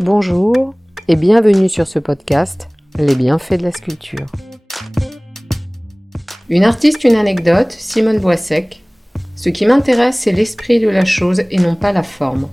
Bonjour et bienvenue sur ce podcast Les bienfaits de la sculpture. Une artiste, une anecdote, Simone Boissec. Ce qui m'intéresse, c'est l'esprit de la chose et non pas la forme.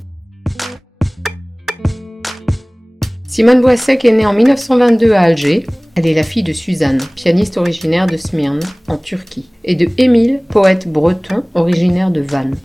Simone Boissec est née en 1922 à Alger. Elle est la fille de Suzanne, pianiste originaire de Smyrne, en Turquie, et de Émile, poète breton originaire de Vannes.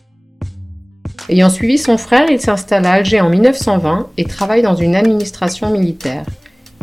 Ayant suivi son frère, il s'installe à Alger en 1920 et travaille dans une administration militaire.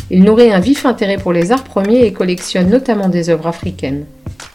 Il nourrit un vif intérêt pour les arts premiers et collectionne notamment des œuvres africaines.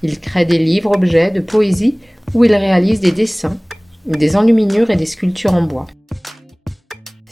Il crée des livres, objets, de poésie où il réalise des dessins, des enluminures et des sculptures en bois.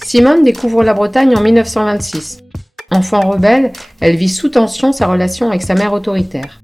Simone découvre la Bretagne en 1926. Enfant rebelle, elle vit sous tension sa relation avec sa mère autoritaire.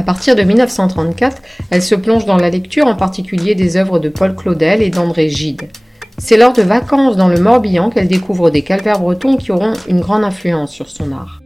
À partir de 1934, elle se plonge dans la lecture, en particulier des œuvres de Paul Claudel et d'André Gide. C'est lors de vacances dans le Morbihan qu'elle découvre des calvaires bretons qui auront une grande influence sur son art.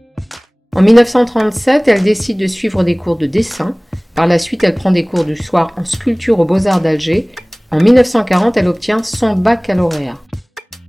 En 1937, elle décide de suivre des cours de dessin. Par la suite, elle prend des cours du soir en sculpture aux Beaux-Arts d'Alger. En 1940, elle obtient son baccalauréat.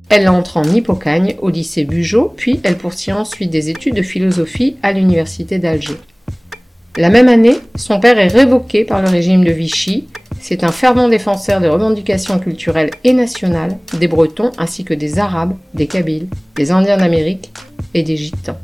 Elle entre en Hippocagne au lycée Bugeaud, puis elle poursuit ensuite des études de philosophie à l'université d'Alger. La même année, son père est révoqué par le régime de Vichy. C'est un fervent défenseur des revendications culturelles et nationales des Bretons ainsi que des Arabes, des Kabyles, des Indiens d'Amérique et des Gitans.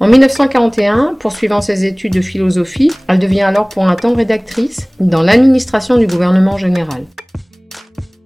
En 1941, poursuivant ses études de philosophie, elle devient alors pour un temps rédactrice dans l'administration du gouvernement général.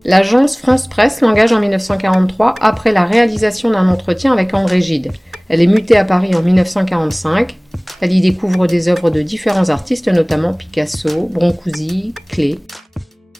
L'agence France Presse l'engage en 1943 après la réalisation d'un entretien avec André Gide. Elle est mutée à Paris en 1945 elle y découvre des œuvres de différents artistes, notamment Picasso, Brancusi, Klee.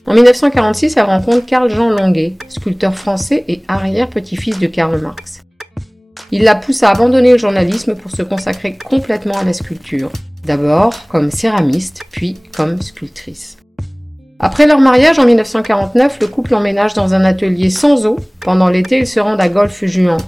En 1946, elle rencontre Carl-Jean Longuet, sculpteur français et arrière-petit-fils de Karl Marx. Il la pousse à abandonner le journalisme pour se consacrer complètement à la sculpture, d'abord comme céramiste, puis comme sculptrice. Après leur mariage en 1949, le couple emménage dans un atelier sans eau. Pendant l'été, ils se rendent à Golfe-Juan,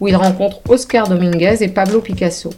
où ils rencontrent Oscar Dominguez et Pablo Picasso.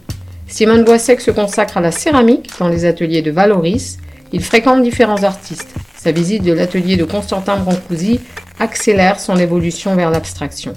Simone Boissec se consacre à la céramique dans les ateliers de Valoris. Il fréquente différents artistes. Sa visite de l'atelier de Constantin Brancusi accélère son évolution vers l'abstraction.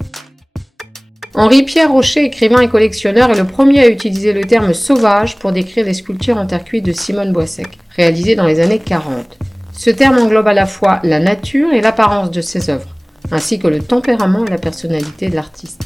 Henri-Pierre Rocher, écrivain et collectionneur, est le premier à utiliser le terme sauvage pour décrire les sculptures en terre cuite de Simone Boissec, réalisées dans les années 40. Ce terme englobe à la fois la nature et l'apparence de ses œuvres, ainsi que le tempérament et la personnalité de l'artiste.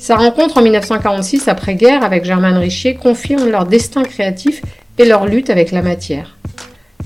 Sa rencontre en 1946 après-guerre avec Germaine Richier confirme leur destin créatif et leur lutte avec la matière.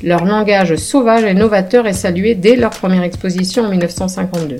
Leur langage sauvage et novateur est salué dès leur première exposition en 1952.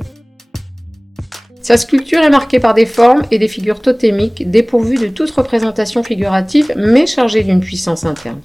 Sa sculpture est marquée par des formes et des figures totémiques dépourvues de toute représentation figurative mais chargées d'une puissance interne.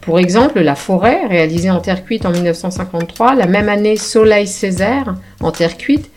Pour exemple, La Forêt, réalisée en terre cuite en 1953, la même année Soleil Césaire en terre cuite,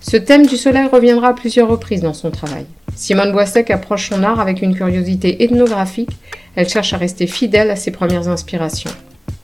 ce thème du soleil reviendra à plusieurs reprises dans son travail. Simone Boissec approche son art avec une curiosité ethnographique, elle cherche à rester fidèle à ses premières inspirations.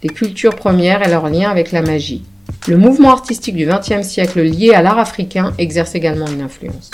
Les cultures premières et leur lien avec la magie. Le mouvement artistique du XXe siècle lié à l'art africain exerce également une influence.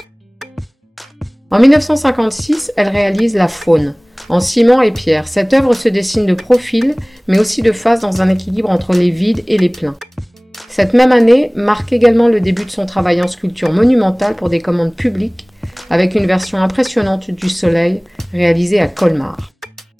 En 1956, elle réalise La Faune, en ciment et pierre. Cette œuvre se dessine de profil, mais aussi de face dans un équilibre entre les vides et les pleins. Cette même année marque également le début de son travail en sculpture monumentale pour des commandes publiques, avec une version impressionnante du Soleil réalisée à Colmar.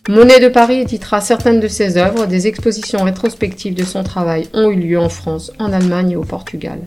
Monet de Paris éditera certaines de ses œuvres, des expositions rétrospectives de son travail ont eu lieu en France, en Allemagne et au Portugal.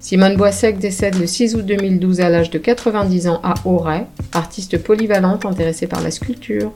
Simone Boissec décède le 6 août 2012 à l'âge de 90 ans à Auray, artiste polyvalente intéressée par la sculpture,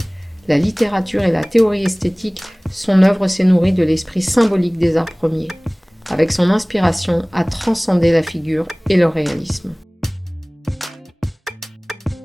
la littérature et la théorie esthétique, son œuvre s'est nourrie de l'esprit symbolique des arts premiers avec son inspiration à transcender la figure et le réalisme.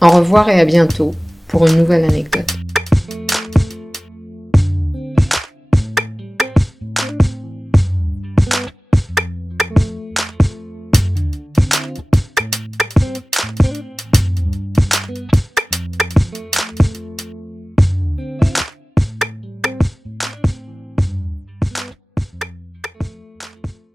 Au revoir et à bientôt pour une nouvelle anecdote.